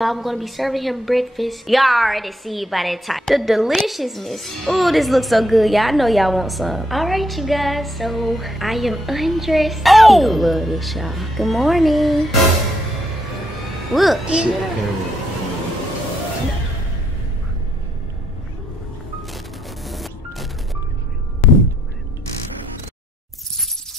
I'm gonna be serving him breakfast. Y'all already see by that time. The deliciousness. Oh, this looks so good. Y'all know y'all want some. All right, you guys. So I am undressed. Oh, love this, y'all. Good morning. Look. Hey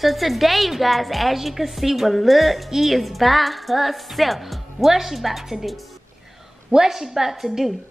So today, you guys, as you can see, when Lil E is by herself, what she about to do? What she about to do?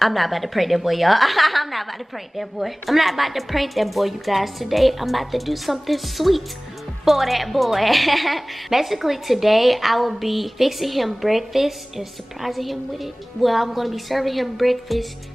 I'm not about to prank that boy, y'all. I'm not about to prank that boy. I'm not about to prank that boy, you guys. Today, I'm about to do something sweet for that boy. Basically, today, I will be fixing him breakfast and surprising him with it. Well, I'm to be serving him breakfast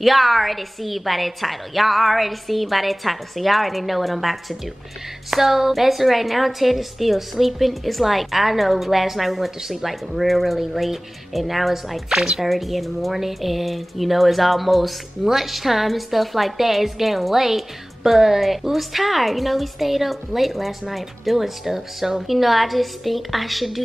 Y'all already see by that title. Y'all already see by that title. So y'all already know what I'm about to do. So basically right now, Ted is still sleeping. It's like, I know last night we went to sleep like real, really late. And now it's like 10.30 in the morning. And you know, it's almost lunchtime and stuff like that. It's getting late but we was tired you know we stayed up late last night doing stuff so you know i just think i should do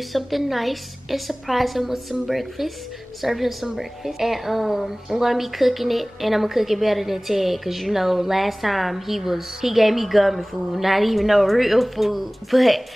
something nice and surprise him with some breakfast serve him some breakfast. And um i'm gonna be cooking it and i'm gonna cook it better than ted because you know last time he was he gave me gummy food not even no real food but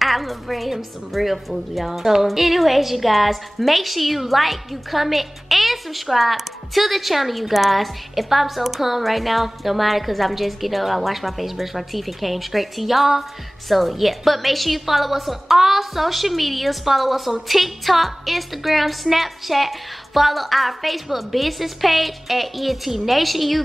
i'm gonna bring him some real food y'all. So anyways you guys make sure you like you comment and subscribe to the channel you guys. If i'm so calm right now no matter because i'm just getting up i washed my face brushed my teeth and came straight to y'all. So yeah. But make sure you follow us on all social medias. Follow us on tiktok instagram snapchat follow our facebook business page at ent nation you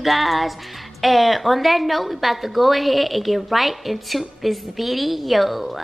guys and on that note we about to go ahead and get right into this video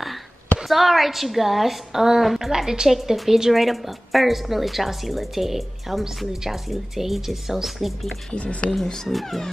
so alright you guys, um, I'm about to check the refrigerator, but first I'm gonna let y'all see Lil Ted. I'm just let y'all see Lil Ted. He's just so sleepy. He's just in here sleep, y'all.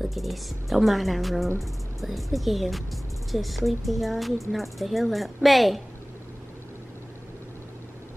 Look at this. Don't mind our room. But look at him. Just sleeping, y'all. He knocked the hell out. Bay.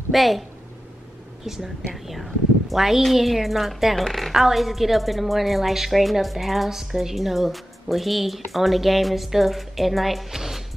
Bay. He's knocked out, y'all. Why he in here knocked out? I always get up in the morning like straighten up the house because you know when he on the game and stuff at night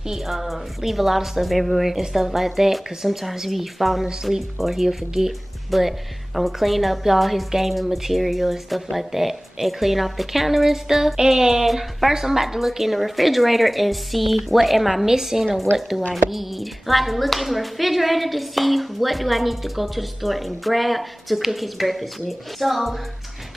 he um leave a lot of stuff everywhere and stuff like that because sometimes he be falling asleep or he'll forget but I'm gonna clean up all his gaming material and stuff like that and clean off the counter and stuff and first I'm about to look in the refrigerator and see what am I missing or what do I need I'm about to look in the refrigerator to see what do I need to go to the store and grab to cook his breakfast with so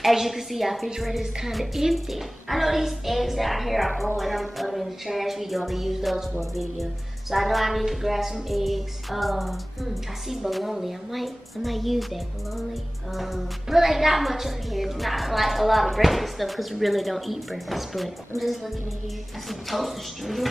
as you can see, our refrigerator is kind of empty. I know these eggs down here are old and I'm throwing in the trash. We gonna use those for a video. So I know I need to grab some eggs. Um, hmm, I see bologna. I might, I might use that bologna. Um, really ain't got much up here. Not like a lot of breakfast stuff because we really don't eat breakfast. But I'm just looking in here. I see toaster strudel.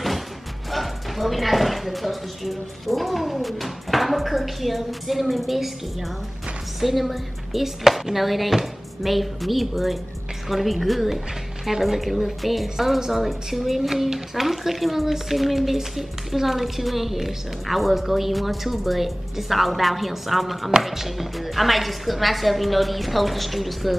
Oh, well, we're not gonna use the toaster strudel. Ooh, I'm gonna cook him cinnamon biscuit, y'all. Cinnamon biscuit. You know it ain't made for me, but it's gonna be good. Have it looking a little fancy. Oh, there's only two in here. So I'm cooking a little cinnamon biscuit. It was only two in here, so I was gonna eat one too, but it's all about him, so I'm, I'm gonna make sure he good. I might just cook myself, you know, these toaster strudels, cause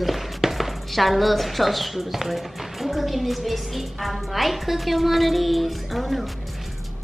Shawty loves some toaster strudels, but I'm cooking this biscuit. I might cook him one of these. I don't know.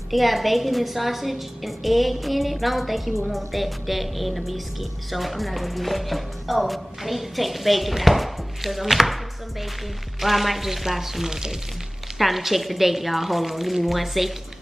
They got bacon and sausage and egg in it. I don't think you would want that, that and a biscuit. So I'm not gonna do that. Oh, I need to take the bacon out. Cause I'm cooking some bacon. Or I might just buy some more bacon. Time to check the date, y'all. Hold on, give me one second.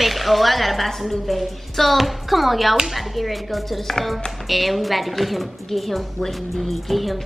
Bacon, oh, I gotta buy some new bacon. So, come on, y'all. We about to get ready to go to the store. And we about to get him, get him what he need. Get him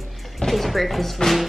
his breakfast food.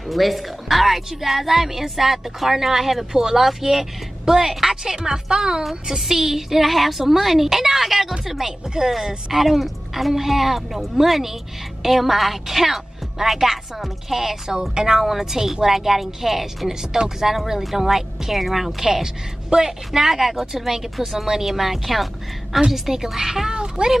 Let's go. All right, you guys, I'm inside the car now. I haven't pulled off yet, but I checked my phone to see that I have some money. And now I gotta go to the bank because I don't, I don't have no money in my account. But I got some in cash. So, and I don't want to take what I got in cash in the store because I don't really don't like carrying around cash. But now I gotta go to the bank and put some money in my account. I'm just thinking like, how? Where did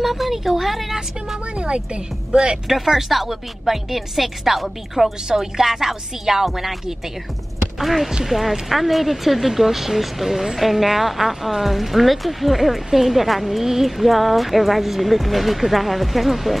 my money go? How did I spend my money like that? But the first stop would be bank, then the second stop would be Kroger. So you guys, I will see y'all when I get there. Alright you guys, I made it to the grocery store and now I, um, I'm looking for everything that I need. Y'all, everybody just be looking at me because I have a camera but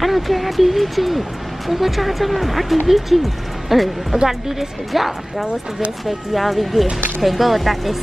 I don't care, I do YouTube. Well, what y'all talking about? I do YouTube. I gotta do this for y'all. Y'all, what's the best bacon y'all be get? Hey, go without that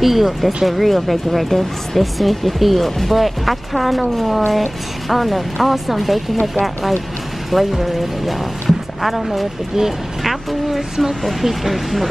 Field. That's the real bacon right there. That's Field. But I kinda want, I don't know, I want some bacon that got like flavor in it, y'all. So I don't know what to get. Applewood smoke or pecan smoke?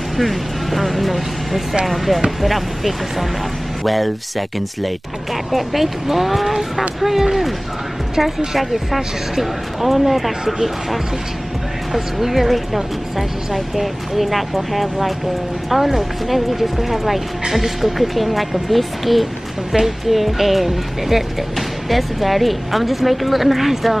Hmm, I don't know. It sounds better, but I'm thinking something else. 12 seconds later. I got that bacon, boy. Stop playing with me. Try to see should I get sausage too. I don't know if I should get sausage. Cause we really don't eat sausage like that. We're not gonna have like a, I don't know, cause maybe we just gonna have like, I'm just gonna cook him like a biscuit, some bacon, and that, that that's about it. I'm just making it look nice though,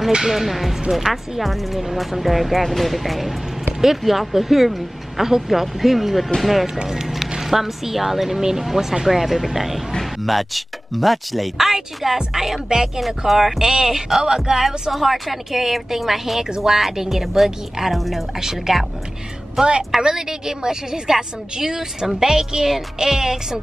make it look nice. But I'll see y'all in a minute once I'm done grabbing everything. If y'all could hear me. I hope y'all can hear me with this mask on. But I'm gonna see y'all in a minute once I grab everything. Much, much later. Alright you guys, I am back in the car. And oh my god, it was so hard trying to carry everything in my hand because why I didn't get a buggy, I don't know. I should have got one. But I really didn't get much. I just got some juice, some bacon, eggs, some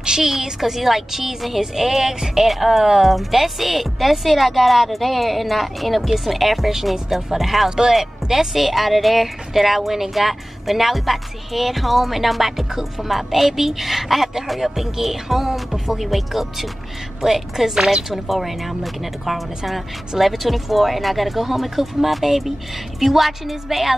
cheese, because he like cheese in his eggs. And um, that's it. That's it I got out of there. And I end up getting some air freshening stuff for the house. But that's it out of there that I went and got. But now we about to head home and I'm about to cook for my baby. I have to hurry up and get home before he wake up too. But cause it's 11:24 right now, I'm looking at the car on the time. It's 11:24 and I gotta go home and cook for my baby. If you watching this, babe, I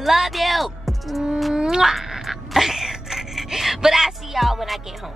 love you. see y'all when I get home.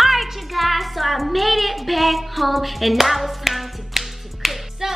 Alright you guys, so I made it back home and now it's time to get to cook. So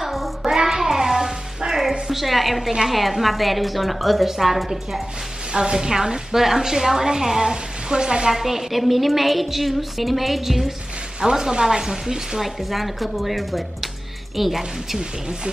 what I have first, I'm gonna show y'all everything I have. My bed is on the other side of the of the counter. But I'm sure y'all what I have. Of course I got that, that Minute Maid juice. mini made juice. I was gonna buy like some fruits to like design a cup or whatever, but ain't gotta be too fancy.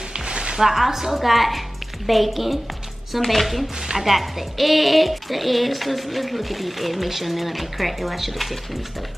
But I also got bacon, some bacon. I got the eggs. The eggs, let's, let's look at these eggs. Make sure none ain't cracked. Oh, I should have taken this stuff.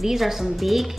These are some big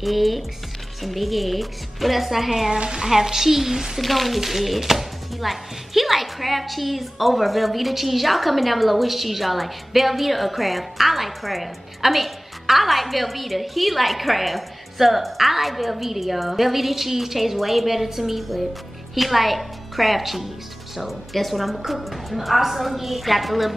eggs. Some big eggs. What else I have? I have cheese to go in his eggs. He like he like Kraft cheese over Velveeta cheese. Y'all comment down below which cheese y'all like. Velveeta or Kraft. I like Kraft. I mean, I like Velveeta. He like Kraft. So I like Velveeta, y'all. Velveeta cheese tastes way better to me, but he like Kraft cheese. So that's what I'm gonna cook. I'm gonna also get, got the little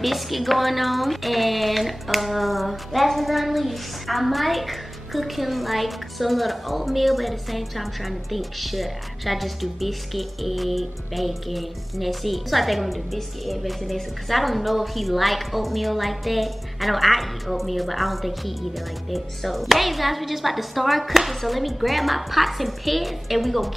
biscuit going on. And uh, last but not least, I might cook him like some little oatmeal, but at the same time, I'm trying to think, should I? Should I just do biscuit, egg, bacon, and that's it? So I think I'm gonna do biscuit, egg, bacon, and that's it. Cause I don't know if he like oatmeal like that. I know I eat oatmeal, but I don't think he eat it like that. So yeah, you guys, we're just about to start cooking. So let me grab my pots and pans and we gonna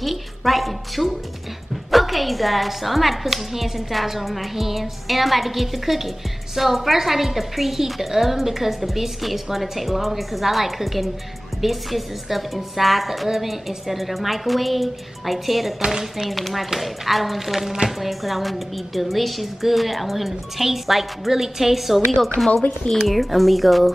get right into it. Okay, you guys, so I'm about to put some hand sanitizer on my hands and I'm about to get to cooking. So first I need to preheat the oven because the biscuit is gonna take longer because I like cooking biscuits and stuff inside the oven instead of the microwave. Like Ted to throw these things in the microwave. I don't want to throw it in the microwave because I want it to be delicious, good. I want him to taste, like really taste. So we gonna come over here and we go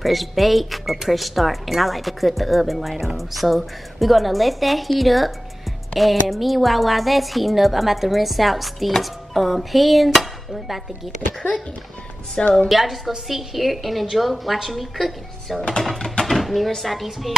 press bake or press start. And I like to cut the oven light on. So we're gonna let that heat up and meanwhile, while that's heating up, I'm about to rinse out these um, pans and we're about to get the cooking. So y'all just go sit here and enjoy watching me cooking. So let me rinse out these pans.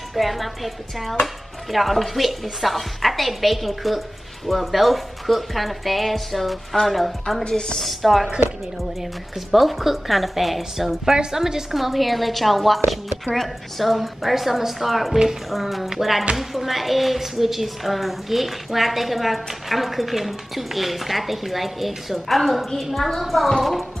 Grab my paper towel, get all the wetness off. I think bacon cooked well both cook kind of fast so i don't know. I'm gonna just start cooking it or whatever because both cook kind of fast. So first i'm gonna just come over here and let y'all watch me prep. So first i'm gonna start with um, what i do for my eggs which is um, get when i think about i'm gonna cook him two eggs i think he like eggs. So i'm gonna get my little bowl. All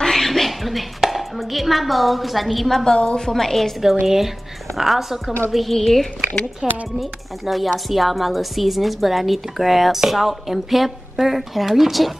right i'm back i'm back I'm gonna get my bowl because I need my bowl for my eggs to go in. I also come over here in the cabinet. I know y'all see all my little seasonings, but I need to grab salt and pepper. Can I reach it?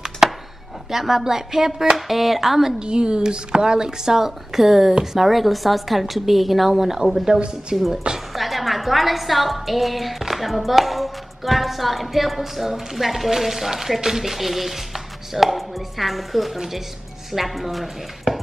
got my black pepper, and I'm gonna use garlic salt because my regular salt's kind of too big and I don't want to overdose it too much. So I got my garlic salt and got my bowl, garlic salt and pepper. So we about to go ahead and start prepping the eggs. So when it's time to cook, I'm just slap them on there.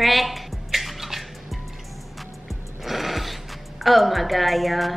Crack. Oh my god, y'all.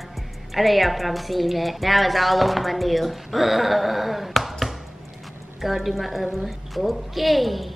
I know y'all probably seen that. Now it's all over my nail. Go do my other one. Okay.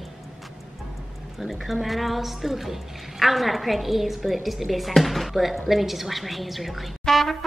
Gonna come out all stupid. I don't know how to crack eggs, but this the best I can But let me just wash my hands real quick. Now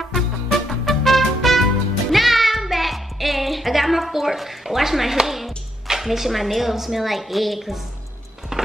I'm back and I got my fork. Wash my hands. Make sure my nails smell like egg, cause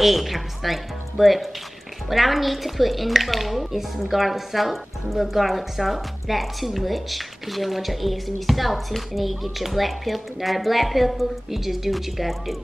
egg kind of stink. But what I would need to put in the bowl is some garlic salt, some little garlic salt. Not too much, because you don't want your eggs to be salty. And then you get your black pepper. Now the black pepper, you just do what you gotta do.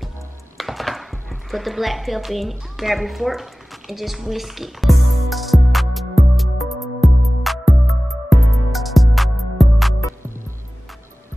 Put the black pepper in grab your fork, and just whisk it.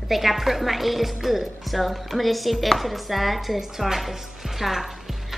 I think I prepped my eggs good. So I'm gonna just sit that to the side till it's tart, it's top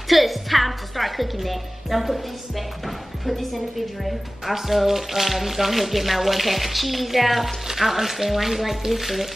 till it's time to start cooking that. And I'm put this back, put this in the refrigerator. Also, um, going to get my one pack of cheese out. I don't understand why he like this, but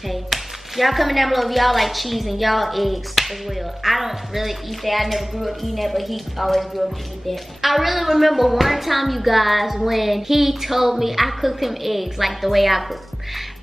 hey. Y'all comment down below if y'all like cheese and y'all eggs as well. I don't really eat that. I never grew up eating that, but he always grew up to eat that. I really remember one time, you guys, when he told me I cooked him eggs like the way I cook.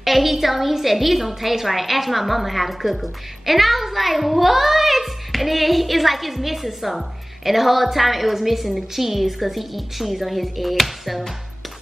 And he told me, he said, these don't taste right. Ask my mama how to cook them. And I was like, what? And then it's like it's missing some. And the whole time it was missing the cheese because he eat cheese on his eggs. So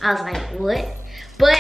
I was like, what? But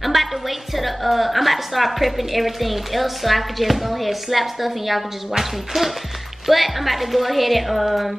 I'm about to wait till the, uh, I'm about to start prepping everything else so I could just go ahead and slap stuff and y'all can just watch me cook. But I'm about to go ahead and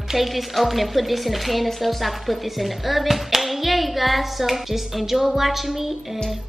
um, take this open and put this in the pan and stuff so I can put this in the oven. And yeah, you guys, so just enjoy watching me and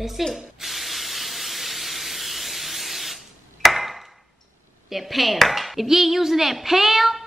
that's it. That Pam. If you ain't using that Pam,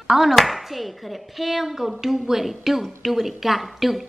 I don't know what to tell you, cause that Pam go do what it do, do what it gotta do.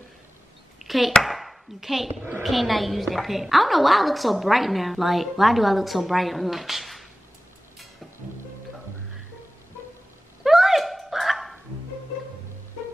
Okay, you can't, you can't not use that Pam. I don't know why I look so bright now. Like, why do I look so bright and orange? What?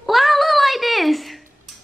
Why I look like this?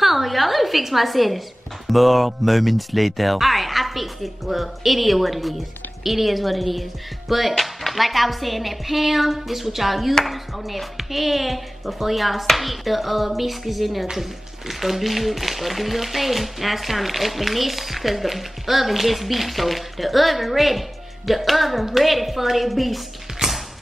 Oh, y'all, let me fix my settings. More moments later. All right, I fixed it. Well, it is what it is. It is what it is. But like I was saying, that pan, this what y'all use on that pan before y'all stick the uh, biscuits in there. Cause it's gonna do you, it's gonna do your favor. Now it's time to open this cause the oven just beat. So the oven ready. The oven ready for that biscuit.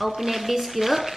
Open that biscuit up.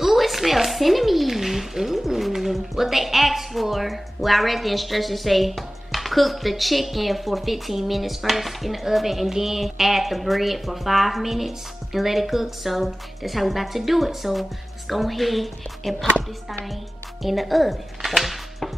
Ooh, it smells cinnamon. Ooh. What they asked for, well, I read the instructions say cook the chicken for 15 minutes first in the oven and then add the bread for five minutes and let it cook. So that's how we're about to do it. So let's go ahead and pop this thing in the oven. So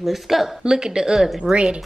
let's go. Look at the oven, ready.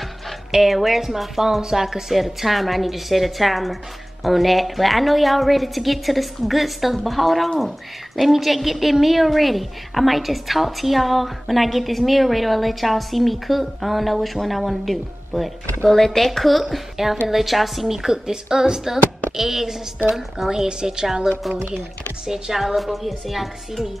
And where's my phone so I could set a timer? I need to set a timer on that. But I know y'all ready to get to the good stuff, but hold on. Let me just get that meal ready. I might just talk to y'all when I get this meal ready or let y'all see me cook. I don't know which one I want to do, but go let that cook. And I'm finna let y'all see me cook this other stuff, eggs and stuff. Go ahead set y'all up over here. Set y'all up over here so y'all can see me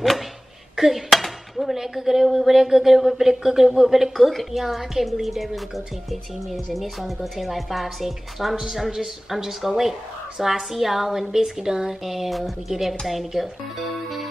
whipping, cooking. Whipping that, cooking it, whipping that, cooking it, whipping it, cooking it, whipping it, cooking. Y'all, I can't believe that really gonna take 15 minutes and this only gonna take like five seconds. So I'm just, I'm just, I'm just gonna wait. So I see y'all when the biscuit done and we get everything together.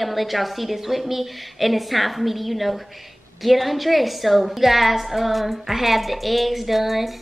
I'm gonna let y'all see this with me. And it's time for me to, you know, get undressed. So you guys, um, I have the eggs done.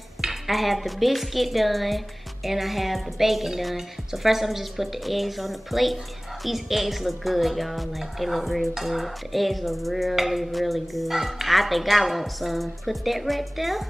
I have the biscuit done. And I have the bacon done. So first I'm just put the eggs on the plate. These eggs look good, y'all. Like, they look real good. The eggs look really, really good. I think I want some. Put that right there.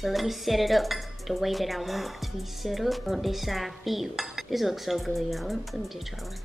But let me set it up the way that I want it to be set up on this side field. This looks so good, y'all. Let me just try one.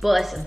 Bust them.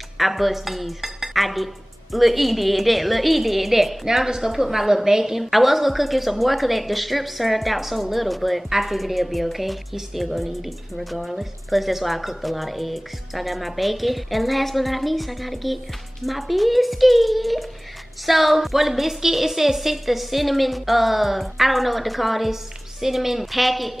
I bust these. I did. Lil E did that, Lil E did that. Now I'm just gonna put my little bacon. I was gonna cook him some more cause the strips turned out so little, but I figured it'll be okay. He's still gonna eat it regardless. Plus that's why I cooked a lot of eggs. So I got my bacon. And last but not least, I gotta get my biscuit. So for the biscuit, it says sit the cinnamon, uh, I don't know what to call this, cinnamon packet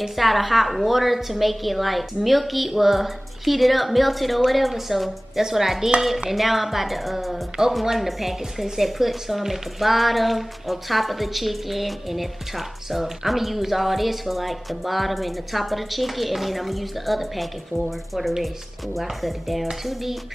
inside of hot water to make it like milky, well, heat it up, melt it or whatever. So that's what I did. And now I'm about to uh, open one of the packets because it said put some at the bottom, on top of the chicken, and at the top. So I'm gonna use all this for like the bottom and the top of the chicken, and then I'm gonna use the other packet for, for the rest. Ooh, I cut it down too deep,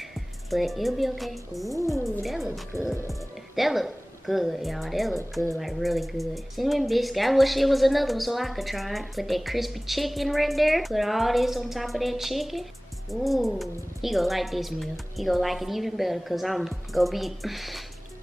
but it'll be okay. Ooh, that looks good. That look good, y'all. That look good, like really good. Cinnamon biscuit. I wish it was another one so I could try it. Put that crispy chicken right there. Put all this on top of that chicken. Ooh, he gonna like this meal. He gonna like it even better because I'm gonna be...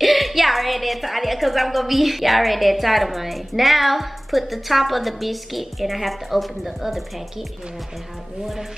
y'all read that tired because I'm gonna be y'all read that tired of mine. Now put the top of the biscuit and I have to open the other packet. Here I got hot water.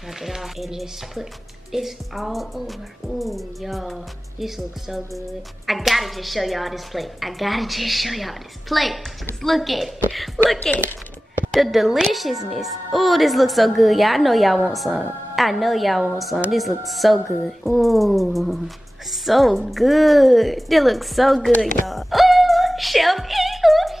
Knock it off and just put it's all over. Ooh, y'all, this looks so good. I gotta just show y'all this plate. I gotta just show y'all this plate. Just look at it. Look at it. The deliciousness. Ooh, this looks so good. Y'all I know y'all want some. I know y'all want some. This looks so good. Ooh, so good. This looks so good, y'all. Ooh, Chef E. Ooh,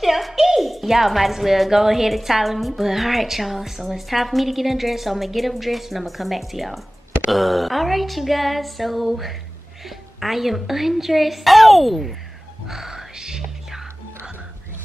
Chef E. Y'all might as well go ahead and tell me. But all right, y'all. So it's time for me to get undressed. So I'm gonna get up dressed and I'm gonna come back to y'all. Uh. All right, you guys. So I am undressed. Oh! oh shit,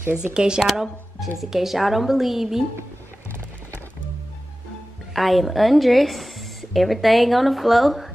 Just in case y'all don't, just in case y'all don't believe me, I am undressed. Everything on the floor.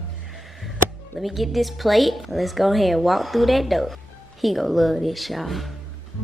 Let me get this plate. Let's go ahead and walk through that door. He gonna love this, y'all.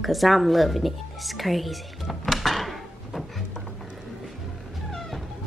Cause I'm loving it. It's crazy.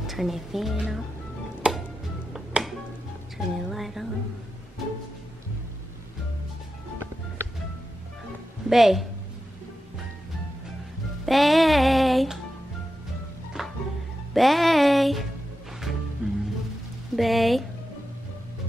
Turn that fan off. Turn the light on. Bay. Bay. Bay. Bay.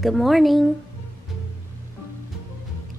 Good morning.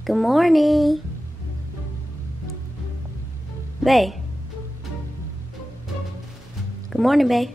Good morning. Bay. Good morning, Bay.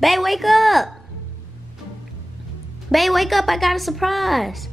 Bay, wake up. Babe, wake up. I got a surprise.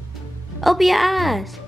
Open your eyes.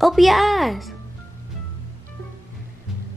Open your eyes.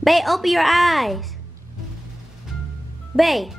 Babe, open your eyes. Babe.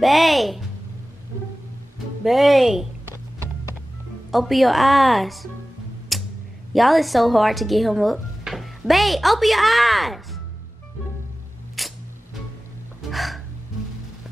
Babe. Babe. Open your eyes. Y'all is so hard to get him up. Babe, open your eyes.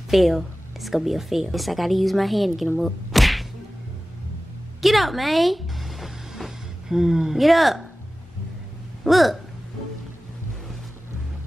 Fail. It's gonna be a fail. Guess I gotta use my hand to get him up. Get up, man. Hmm. Get up. Look.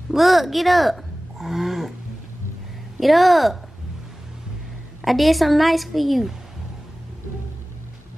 Look, get up. Get up. I did something nice for you.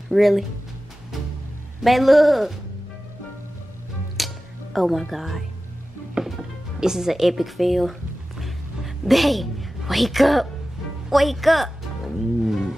Really? Babe, look. Oh my God. This is an epic fail. Babe, wake up. Wake up.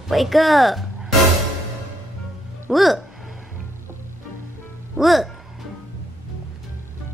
Wake up. Look. Look.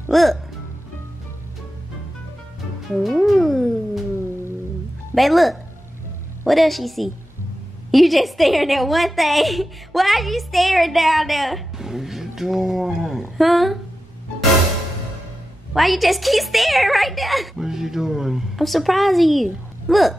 Look. Ooh. Babe, look. What else you see? You just staring at one thing. Why are you staring down there? What are you doing? Huh? Why you just keep staring right there? What are you doing? I'm surprising you. Look.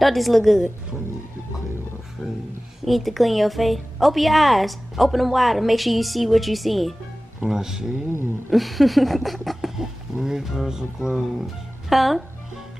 Don't this look good? I need to clean my face. You need to clean your face. Open your eyes. Open them wide and make sure you see what you're seeing. I see. Let me put some clothes. Huh?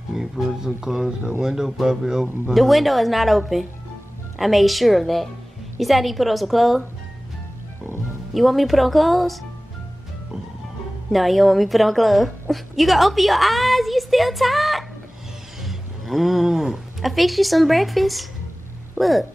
Me put some clothes. The window probably open. The window is not open. I made sure of that. You said he put on some clothes? You want me to put on clothes? No, you don't want me to put on clothes. you gonna open your eyes? You still tired? Mm. I fixed you some breakfast. Look.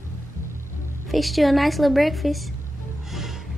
Fixed you a nice little breakfast.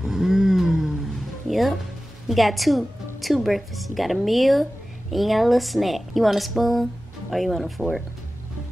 Mm. Yep. You got two two breakfasts. You got a meal and you got a little snack. You want a spoon or you want a fork?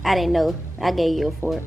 I didn't know. I gave you a fork.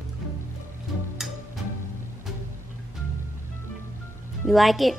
You like it?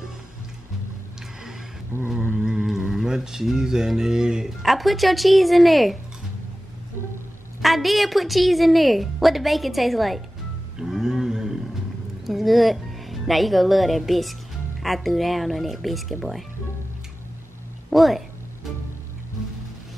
Mm. My cheese in egg. I put your cheese in there. I did put cheese in there. What the bacon taste like? Mm. It's good. Now you gonna love that biscuit. I threw down on that biscuit, boy. What?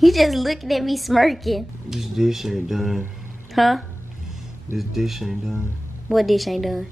You just looking at me smirking. This dish ain't done. Huh? This dish ain't done. What dish ain't done?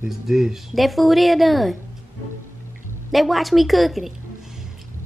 This dish. That food is done. They watch me cooking it.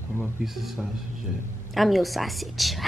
I'm a piece of sausage. Yet. I'm your sausage. All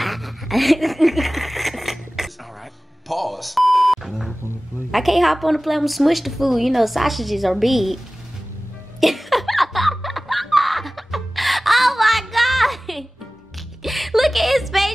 right. Pause. Can I hop on the plate? I can't hop on the plate and smush the food. You know, sausages are big.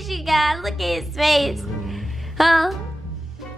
at his face, you guys. Look at his face. Huh?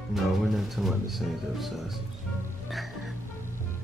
No, we're not talking about the same type of sausage.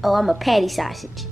Oh, I'm a patty sausage.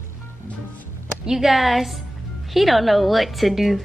You guys, he don't know what to do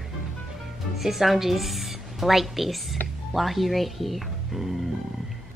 since I'm just like this while he right here. Hmm.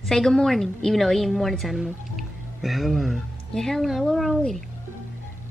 Say good morning, even though he ain't morning time no more. The hell on. Yeah, hello. what wrong with it?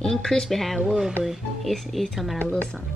Ain't crispy how it was, but it's it's talking about a little something.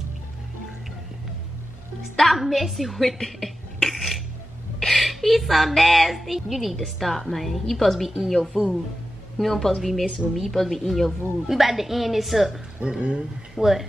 Stop messing with that. He's so nasty. You need to stop, man. You supposed to be eating your food. You don't supposed to be messing with me. You supposed to be eating your food. We about to end this up. Mm-mm. What?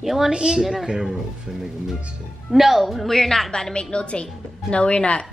You want to end it the camera up and make a mixtape. No, we're not about to make no tape. No, we're not.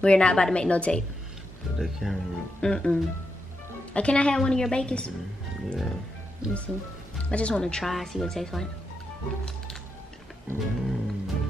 We're not about to make no tape. Put the camera up. Mm-mm. Uh, can I have one of your bacons? Yeah. Let me see. I just want to try, see what it tastes like. Mm.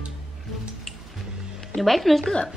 The bacon is good.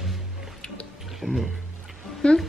Come on. Hmm?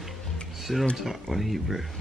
Sit on top while you eat breakfast.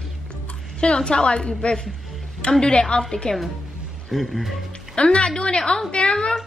Sit on top while you eat breakfast. I'm gonna do that off the camera. Mm-mm. I'm not doing it on camera.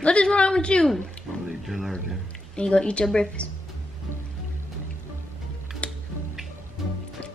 What is wrong with you? I'll leave you like that. And you gonna eat your breakfast.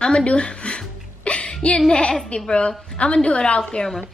I'm gonna do it. You're nasty, bro. I'm gonna do it off camera.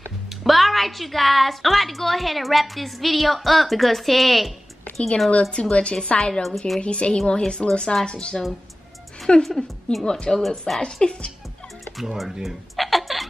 But alright, you guys. I'm about to go ahead and wrap this video up because Ted, he getting a little too much excited over here. He said he want his little sausage, so you want your little sausage. No, I didn't.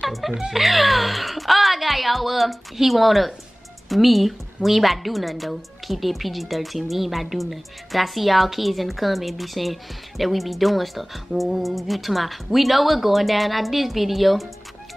Don't put shit in my mouth. Oh, I got y'all. Well, he wanted me. We ain't about to do nothing though. Keep that PG-13. We ain't about to do nothing. Cause I see y'all kids in the comment be saying that we be doing stuff. Ooh, you to my. We know what's going down on this video.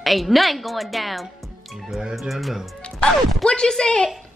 Ain't nothing going down. I'm glad y'all know. Oh, what you said?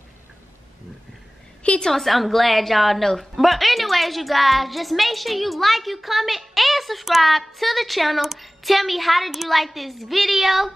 Told I'm glad y'all know. But anyways, you guys, just make sure you like, you comment, and subscribe to the channel. Tell me how did you like this video?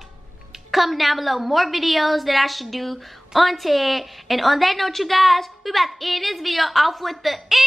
Comment down below more videos that I should do on TED. And on that note, you guys, we about to end this video off with the E.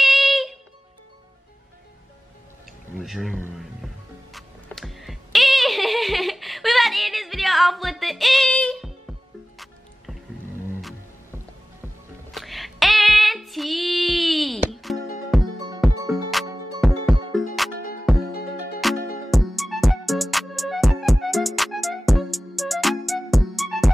I'm dreaming right now. E. we about to end this video off with the E. auntie.